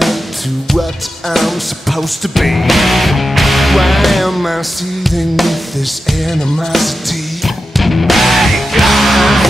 to what I'm supposed to be. Why am I seething with this animosity? My God!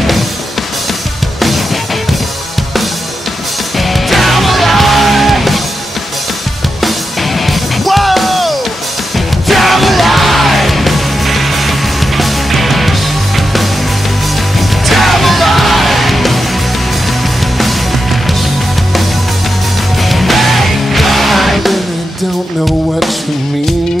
You mean.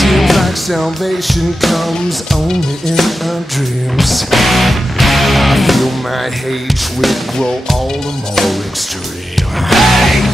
Seems like salvation comes only in our dreams. I feel my hatred grow all the more extreme.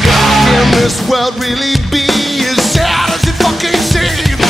Can this world really be as sad as it fucking seems?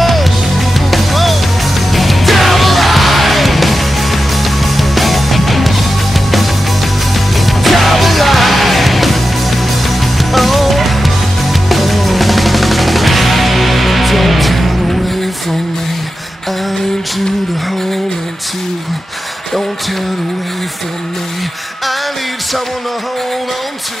Turn away from me. I need someone to hold on to.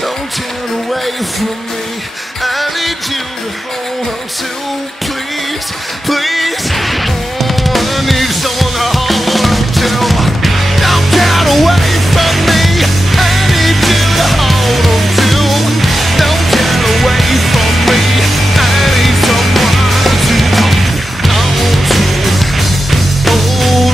Don't turn away from me. I need you to hold on to. Please, please.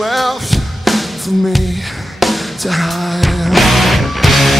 Left for me to hide.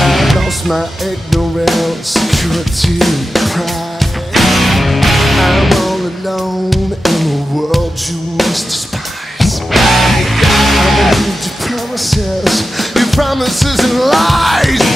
I lost my ignorance, security, pride. I'm all alone in a world you must despise. I believed your promises, your promises and lies.